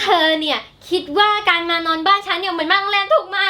เธอเนี่ย คิดว่าการมานอนบ้านฉันเนี่ยเหมือนมาโรงแรมถูกไหม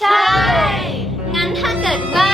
ใช่ งั้นถ้าเกิดว่า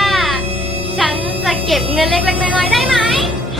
ฉันจะเก็บเงินเล็กๆน้อยๆได้ไหม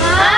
ฮะ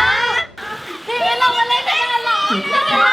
นี่งั้นเรามาเล่นกันเหรอไม่เป็นไร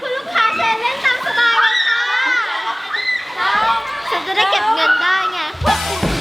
คุณลูกค้าเชิญเล่นตามสบายเลยค่ะฉันจะได้เก็บเงินได้ไง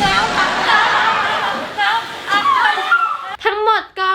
แล้วทั้งแล้วแล้วอะทั้งหมดก็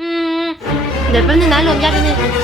อืม เดี๋ยวแป๊บนึงนะรวมยอดแป๊บนึง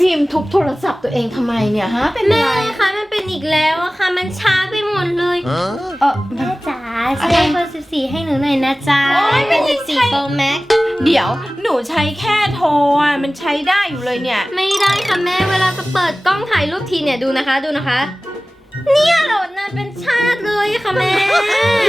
พิมพ์ทุบโทรศัพท์ตัวเองทำไมเนี่ยฮะ เป็นแม่ไรคะมันเป็นอีกแล้วอะค่ะ มันช้าไปหมดเลยเออ แม่จ๋าอะช่ไรวยเบอร์14ให้หนูหน่อยนะจ๊ะโอ๊ยไม่เป็นใช่14 Pro Max เดี๋ยวหนูใช้แค่โทรอะมันใช้ได้อยู่เลยเนี่ย ไม่ได้ค่ะแม่เวลาจะเปิดกล้องถ่ายรูปทีเนี่ยดูนะคะดูนะคะ เนี่ยโหลดนานเป็นชาติเลยค่ะแม่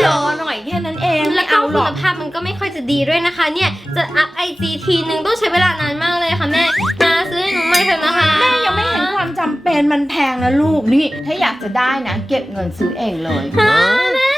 รอหน่อยแค่นั้นเองแล้ไม่วก็เอาหรคุอกณภาพมันก็ไม่ค่อยจะดีด้วยนะคะ เนี่ยจะอัพไอจีทีนึงต้องใช้เวลานานมากเลยค่ะแม่นา ซื้อให้หนูใหม่เถอะนะคะแม่ยังไม่เห็นความจำเป็นมันแพงนะลูกนี่ ถ้าอยากจะได้นะเก็บเงินซื้อเองเลย ฮะแม่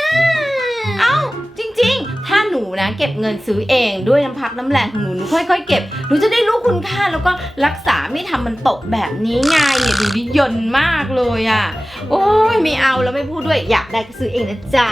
เอ้าจริงๆ ถ้าหนูนะ เก็บเงินซื้อเองด้วยน้ำพักน้ำแรงของหนูหนูค่อยๆ เก็บหนูจะได้รู้คุณค่าแล้วก็รักษาไม่ทำมันตกแบบนี้ไงเนี่ยดูดิยนต์มากเลยอะ โอ้ยไม่เอาแล้วไม่พูดด้วยอยากได้ก็ซื้อเองนะจ๊ะ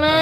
แม่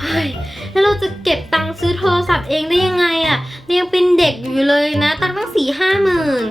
เฮ้ย แล้วเราจะเก็บตังค์ซื้อโทรศัพท์เองได้ยังไงอะเรายังเป็นเด็กอยู่เลยนะ ตังค์ตั้งสี่ห้าหมื่น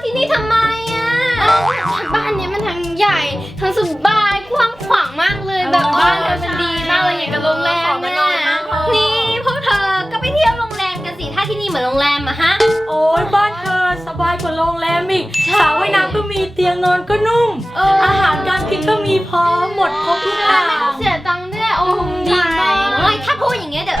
ยบ้านเธอสบายกว่าโรงแรมอีกสระว่ายน้ำก็มีเตียงนอนก็นุ่ม เอออาหารการกินก็มีพร้อมหมดครบทุกอย่างไม่ต้องเสียตังค์ด้วยโอ้โหดีมากโอ้ยถ้าพูดอย่างเงี้ยเดี๋ยว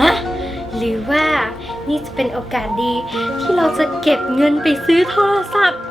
ฮะหรือว่านี่จะเป็นโอกาสดีที่เราจะเก็บเงินไปซื้อโทรศัพท์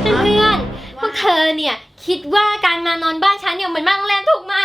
เพื่อนๆพวกเธอเนี่ยคิดว่าการมานอนบ้านฉันเนี่ยเหมือนมาโรงแรมถูกไหม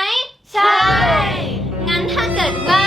ใช่ งั้นถ้าเกิดว่า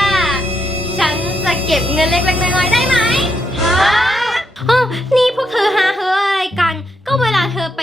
ฉันจะเก็บเงินเล็กๆ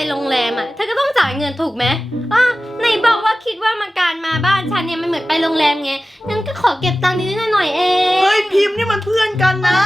โรงแรมอะเธอก็ต้องจ่ายเงินถูกไหมอะไหนบอกว่าคิดว่ามาการมาบ้านฉันเนี่ยมันเหมือนไปโรงแรมไงงั้นก็ขอเก็บตังค์นิดๆหน่อยๆเองเฮ้ยพิมพ์นี่มันเพื่อนกันนะ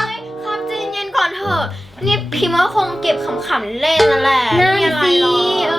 ครับใจเย็นๆก่อนเถอะ นี่พิมพ์ว่าคงเก็บขำๆเล่นนั่นแหละนั่นไม่มีอะไรสิหรอก เอ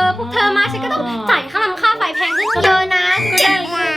อพวกเธอมาฉันก็ต้องจ่ายค่าน้ำค่าไฟแพงขึ้นเยอะนะเ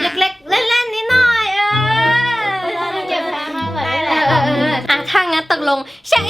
ก็บเล็กๆ เล่นๆนิดหน่อยเออ เก็บแค่ห้าบาทได้เอแล้อวเออเอออะถ้างั้นตกลงเช็ค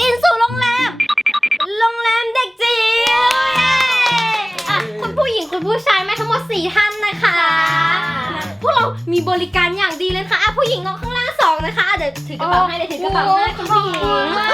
ผู้หญิงลงข้างล่างสองนะคะอะเดี๋ยวถือกระเป๋าให้เดี๋ยวถือกระเป๋าให้คุณผู้หญิงค่ะ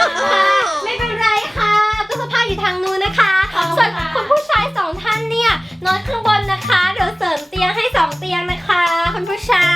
ไม่เป็นไรค่ะตู้เสื้อผ้าอยู่ทางนู้นนะคะส่วนคุณผู้ชายสองท่านเนี่ยนอนข้างบนนะคะ เดี๋ยวเสริมเตียงให้สองเตียงนะคะคุณผู้ชา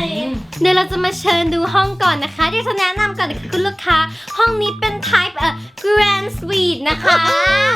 ยเดี๋ยวเราจะมาเชิญดูห้องก่อนนะคะเดี๋ยวจะแนะนำก่อนนะคะคุณลูกค้า ห้องนี้เป็น type เอ่อ grand suite นะคะ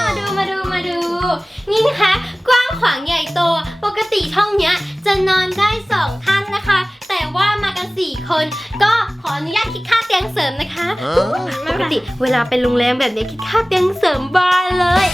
มาดูมาดูมาดู นี่นะคะ กว้างขวางใหญ่โต ปกติห้องเนี้ยจะนอนได้2ท่าน คน ก็ขออนุญาตคิดค่าเตียงเสริมนะคะปกติเวลาเป็นโรงแรมแบบนี้คิดค่าเตียงเสริมบานเลย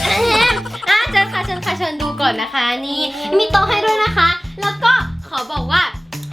อะเชิญค่ะเชิญค่ะเชิญดูก่อนนะคะ นี่มีโต๊ะให้ด้วยนะคะ แล้วก็ขอบอกว่า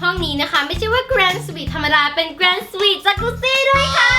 ห้องนี้นะคะ ไม่ใช่ว่า Grand Suite ธรรมดาเป็น Grand Suite Jacuzzi ด้วยค่ะ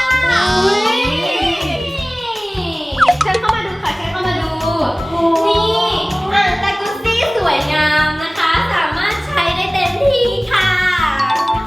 เชิญเข้ามาดูค่ะเชิญเข้ามาดู นี่อ่างจากุซซี่สวยงามนะคะ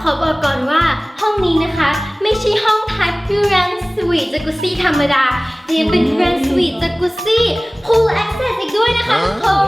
อบอกก่อนว่าห้องนี้นะคะ ไม่ใช่ห้อง Type Grand Suite Jacuzzi ธรรมดาแต่ยังเป็น Grand Suite Jacuzzi Pool Access อีกด้วยนะคะทุกคน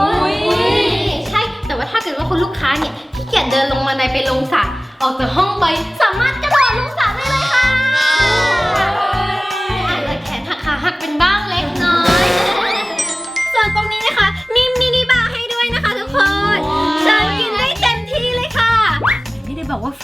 ใช่ แต่ว่าถ้าเกิดว่าคุณลูกค้าเนี่ยขี้เกียจเดินลงมาในไปลงสระออกจากห้องไปสามารถกระโดดลง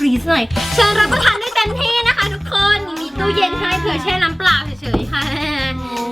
รีซหน่อยเชิญรับประทานได้เต็มที่นะคะทุกคนมีตู้เย็นให้เผื่อแช่น้ำเปล่าเฉยๆค่ะ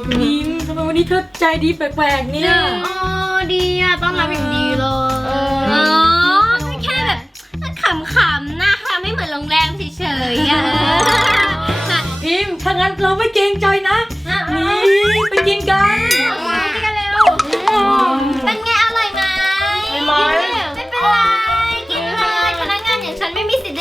พิมพ์ทำไมวันนี้เธอใจดีแปลกๆเนี่ยอ๋อดีอะต้อนรับอย่างดีเลยอ๋อก็แค่แบบขำๆนะคะไม่เหมือนโรงแรมเฉยๆอะพิมพ์ถ้างั้นเราไม่เกรงใจนะนี่ไปกินกันกันเร็วเป็นไงอร่อยไหมไม่ไหมไม่เป็นไร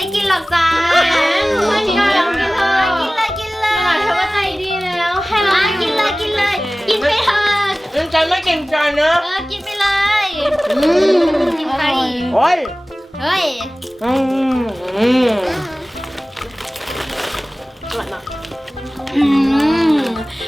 ไม่มีสิทธิ์ได้กินหรอกจ้าไม่กินเลยกินเลยกินเลยกินเลยเธอว่าใจดีแล้วให้เราอะกินเลยกินเลย กินไปเถอะเรื่องใจไม่เก่งใจนะเออกินไปเลยกินไปโอ้ยเฮ้ยอืมอืมอืม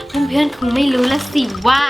เพื่อนๆคงไม่รู้ละสิว่า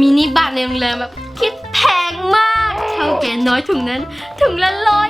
มินิบัตรในโรงแรมแบบคิดแพงมาก เท่าแก่น้อยถุงนั้นถุงละร้อย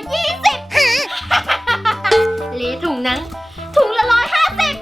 ยี่สิบเลถุงนั้นถุงละร้อยห้าสิบ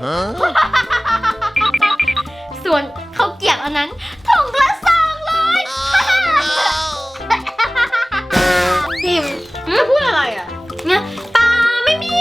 ส่วนข้าวเกรียบอันนั้นถุงละสองร้อยพิมจะพูดอะไรอะเนี่ยตาไม่มี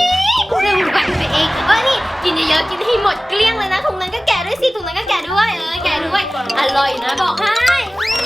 พูดเรื่องแบบไปเองเออนี่กินเยอะๆกินให้หมดเกลี้ยงเลยนะถุงนั้นก็แกะด้วยสิถุงนั้นก็แกะด้วยเออแกะด้วยอร่อยนะบอกให้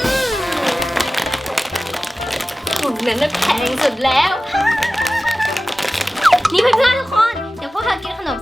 อืมถุงนั้นน่ะแพงสุดแล้ว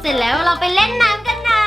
เสร็จแล้วเราไปเล่นน้ำกันนะ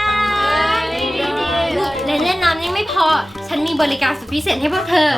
เล่นเล่นน้ำยังไม่พอ ฉันมีบริการสุดพิเศษให้พวกเธอ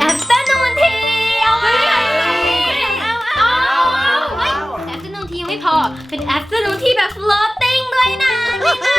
แอปเตอร์นูนที เอาไหมเอาเอาเอาเฮ้แอปเตอร์นูนทียังไม่พอ เป็นแอปเตอร์นูนทีแบบ floating ด้วยนะพี่จู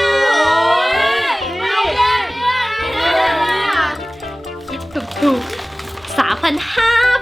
คิดถูกๆ3,500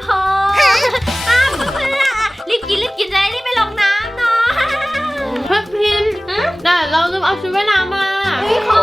เราลืมเอาชุดว่ายน้ำมาเฮ้ยขอ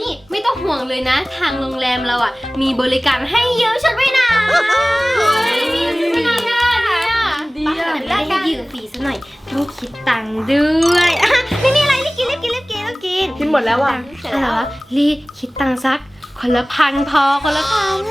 นี่ไม่ต้องห่วงเลยนะ ทางโรงแรมเราอะ มีบริการให้เยอะชุดว่ายน้ำเฮ้ยมีชุดว่ายน้ำได้อะดีอะได้ให้ยืมฟรีซะหน่อยต้องคิดตังค์ด้วยอะไม่มีอะไรรีบกินรีบกินรีบกินรีบกินกินหมดแล้วอะอะไรวะรีบคิดตังค์สัก คนละพันพอคนละพัน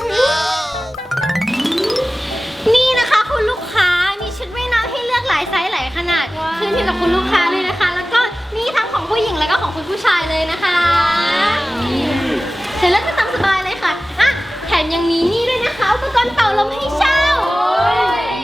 นี่นะคะคุณลูกค้ามีชุดว่ายน้ำให้เลือกหลายไซส์หลายขนาดขึ้นอยู่กับคุณลูกค้าเลยนะคะแล้ว ก็มีทั้งของผู้หญิงแล้วก็ของคุณผู้ชายเลยนะคะเชิญเลือกกันตามสบายเลยค่ะอะแถมยังมีนี่ด้วยนะคะอุปกรณ์เป่าลมให้เช่า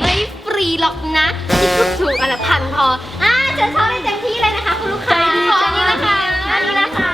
ไม่ฟรีหรอกนะที่ถูกๆอันละพันพออะเชิญเข้าได้เต็มที่เลยนะคะ คุณลูกค้าใจดีจังนี่นะคะอันนี้นะคะ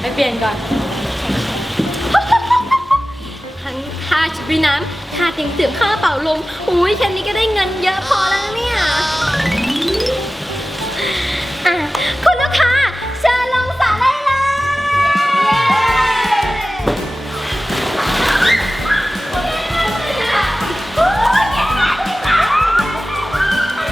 ไปเปลี่ยนก่อน ทั้งค่าชุดว่ายน้ำค่าเตียงเสื่อมค่าเป่าลมอุ้ยแค่นี้ก็ได้เงินเยอะพอแล้วนะเนี่ย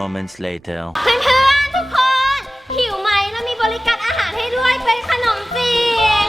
moments later. เพื่อนๆทุกคน หิวไหมเรามีบริการอาหารให้ด้วยเป็นขนมจีบ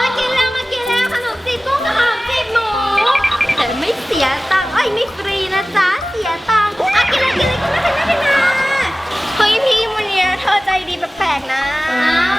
มากินแล้วมากินแล้วขนมจีบกุ้งกับขนมจีบหมูแต่ไม่เสียตังค์เอ้ยไม่ฟรีนะจ๊ะเสียตังค์อะกินเลยกินเลยกินเลยกินเลยกินเลยเฮ้ยพี่วันนี้เธอใจดีแปลกๆนะ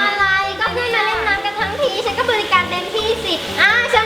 อะไรก็เพื่อนมาเล่นน้ำกันทั้งทีฉันก็บริการเต็มที่สิอะเชิญกินเลยกิน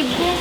จิบกุ้ง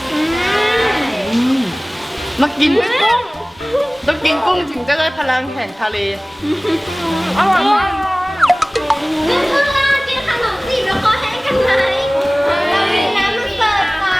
มากินกุ้งต้องกินกุ้งถึงจะได้พลังแห่งทะเลอร่อยมากเพื่อนๆกินขนมจีบแล้วคอแห้งกันไหมเรามีน้ำมาเสิร์ฟค่ะ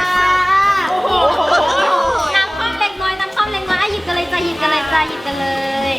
น้ำความเล็กน้อยน้ำความเล็กน้อยอะหยิบกันเลยจ้ะหยิบกันเลยจ้ะหยิบกันเลย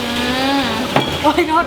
อืมโอ้ยนอด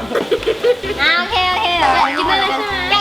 อะโอเคโอเคเลยกินได้เลยใช่ไหม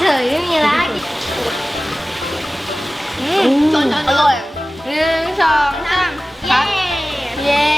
เออคิดเฉยๆไม่มีอะไรอร่อยหนึ่งสองสามเย้ เย้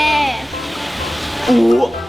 อู้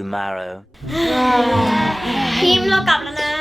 Tomorrow. ทีมเรากลับแล้วนะ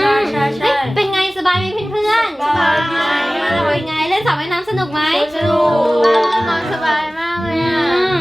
ใช่ใช่ใช่เฮ้ยเป็นไงสบายไหมเพื่อนๆสบายดีเป็นไงเล่นสระว่ายน้ำสนุกไหมสนุกนอนสบายมากเลยอือะม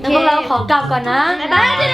แล้วพวกเราขอกลับก่อนนะบ๊ายบายเดี๋ยว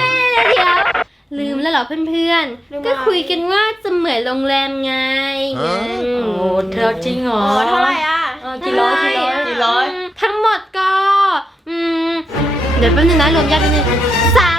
เดี๋ยวลืมแล้วเหรอเพื่อนๆ ก็คุยกันว่าจะเหมือนโรงแรมไงฮะอืมโอ้เธอจริงเหรอเท่าไหร่อะเออกี่ร้อยกี่ร้อยกี่ร้อย ทั้งหมดก็ อืม เดี๋ยวแป๊บนึงนะรวมยอดแป๊บนึงสา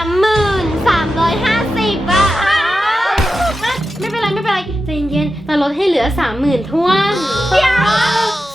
มหมื่ ลดให้เหลือสามหมื่นท้วนเดี๋ยว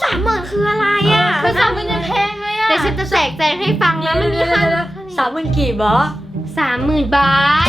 สามหมื่นคืออะไรอะคือสามหมื่นยังแพงเลยอะเดี๋ยวฉันจะแจกแจงให้ฟังนะไม่มีค่าสามหมื่นกี่บอสามหมื่นบาท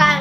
ฟัง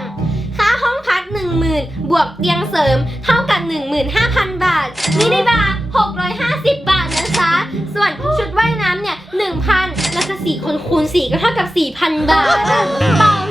ค่าห้องพักหนึ่งหมื่นบวกเตียงเสริมเท่ากับหนึ่งหมื่นห้าพันบาทนี่ได้บาหกร้อยห้าสิบบาทนะจ๊ะส่วนชุดว่ายน้ำเนี่ยหนึ่งพันแล้วก็สี่คนคูณสี่ก็เท่ากับสี่พันบาทอะต่อ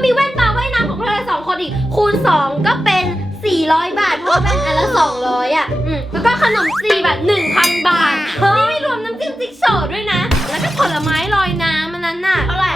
มแล้วก็มีแว่นตาว่ายน้ำของพวกเราสองคนอีก คูณสองก็เป็น 400 บาท เพราะว่าแว่นอันละ 200 อะ อืมแล้วก็ขนมจีบแบบ1,000 บาท นี่ไม่รวมน้ำจิ้มจิ๊กโฉดด้วยนะ แล้วก็ผลไม้ลอยน้ำมันนั้นน่ะ เท่าไหร่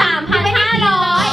สามพันห้าร้อย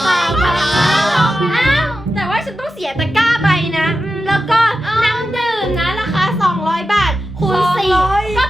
อ้าวแต่ว่าฉันต้องเสียตะกร้าไปนะอืมแล้วก็น้ำดื่มนะราคา 200 บาท คูณสี่ก็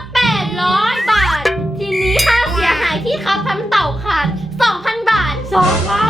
800 บาท ทีนี้ค่าเสียหายที่เขาทำเต่าขาด 2,000 บาท สองพัน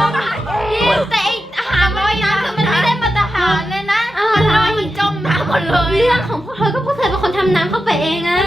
ดเลยเรื่องของพวกเธอก็พวกเธอเป็นคนทำน้ำเข้าไปเองอะ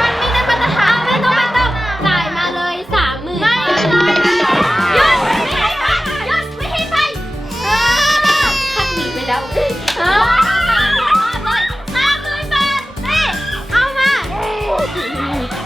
มันไม่ได้มาตรฐานไม่ต้องไม่ต้องจ่ายมาเลยสามหมื่นไม่หยุดไม่ให้ไปหยุดไม่ให้ไปเออพักหนีไปแล้วเออเลยสามหมื่นบาทนี่เอามา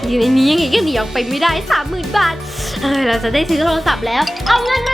อยู่ในนี้ยังไงก็หนีออกไปไม่ได้สามหมื่นบาทเออเราจะได้ซื้อโทรศัพท์แล้ว เอาเงินมา